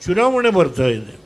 ಚುನಾವಣೆ ಬರ್ತಾ ಇದೆ.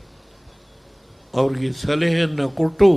ಅವ್ರಿಗೆ ಸಲಹೆಯನ್ನು ಕೊಟ್ಟು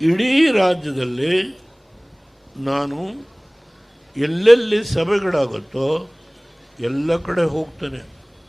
ಇಡೀ ರಾಜ್ಯದಲ್ಲಿ ನಾನು ಎಲ್ಲೆಲ್ಲಿ ಸಭೆಗಳಾಗುತ್ತೋ ಎಲ್ಲ ಕಡೆ ಹೋಗ್ತಾನೆ.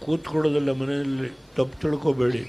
ಕೂತ್ಕೊಳ್ಳೋದಿಲ್ಲ ಮನೆಯಲ್ಲಿ ತಪ್ಪು ತಿಳ್ಕೊಬೇಡಿ.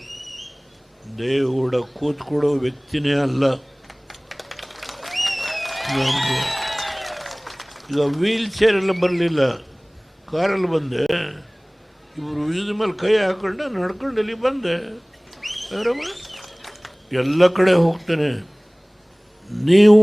ದೇವೇಗೌಡ ಕೂತ್ಕೊಡೋ ವ್ಯಕ್ತಿನೇ ಅಲ್ಲ. ಈಗ ವೀಲ್ ಚೇರ್ ಎಲ್ಲ ಬರಲಿಲ್ಲ. ಕಾರಲ್ಲಿ ಬಂದೆ. ಇವರು ವಿಜದ ಮೇಲೆ ಕೈ ಹಾಕೊಂಡು ನಡ್ಕೊಂಡು ಇಲ್ಲಿ ಬಂದೆ. ಎಲ್ಲ ಕಡೆ ಹೋಗ್ತೇನೆ. ನೀವು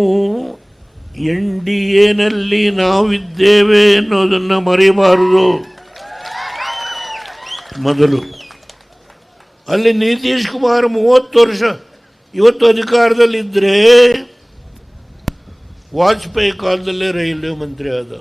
ಎನ್ ಡಿ ಎನಲ್ಲಿ ನಾವಿದ್ದೇವೆ ಅನ್ನೋದನ್ನು ಮರಿಬಾರದು ಮೊದಲು. ಅಲ್ಲಿ ನಿತೀಶ್ ಕುಮಾರ್ ಮೂವತ್ತು ವರ್ಷ ಇವತ್ತು ಅಧಿಕಾರದಲ್ಲಿದ್ದರೆ ವಾಜಪೇಯಿ ಕಾಲದಲ್ಲೇ ರೈಲ್ವೆ ಮಂತ್ರಿ ಆದ.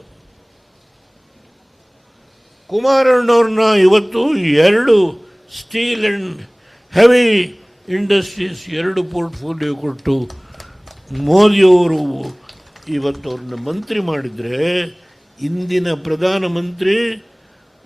ಕುಮಾರಣ್ಣವ್ರನ್ನ ಇವತ್ತು ಎರಡು ಸ್ಟೀಲ್ ಆ್ಯಂಡ್ ಹೆವಿ ಇಂಡಸ್ಟ್ರೀಸ್ ಎರಡು ಪೋರ್ಟ್ಫೋಲಿಯೋ ಕೊಟ್ಟು ಮೋದಿಯವರು ಇವತ್ತು ಅವ್ರನ್ನ ಮಂತ್ರಿ ಮಾಡಿದರೆ ಇಂದಿನ ಪ್ರಧಾನಮಂತ್ರಿ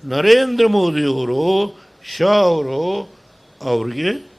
ನರೇಂದ್ರ ಮೋದಿಯವರು ಶಾ ಅವರು ಅವ್ರಿಗೆ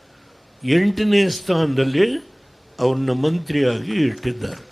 ಎಂಟನೇ ಸ್ಥಾನದಲ್ಲಿ ಅವ್ರನ್ನ ಮಂತ್ರಿಯಾಗಿ ಇಟ್ಟಿದ್ದಾರೆ.